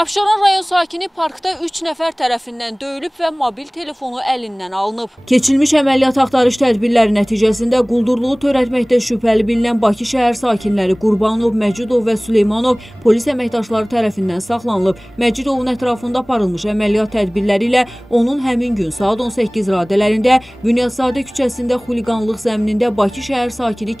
Abşeron rayon sakini parkda 3 nəfər tərəfindən döyülüb və mobil telefonu əlindən alınıb. Keçilmiş əməliyyat axtarış tədbirləri nəticəsində quldurluğu törətməkdə şübhəli bilinən Bakı şəhər sakinləri Qurbanov, Məcudov və Süleymanov polis əməkdaşları tərəfindən saxlanılıb. Məcidovun ətrafında aparılmış əməliyyat tədbirləri ilə onun həmin gün saat 18 radələrində Bünyadzadə küçəsində xuliqanlıq zəminində Bakı şəhər sakini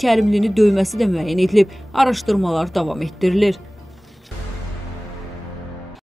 Kərimlini döyməsi də müəyyən edilib. Araşdırmalar davam etdirilir.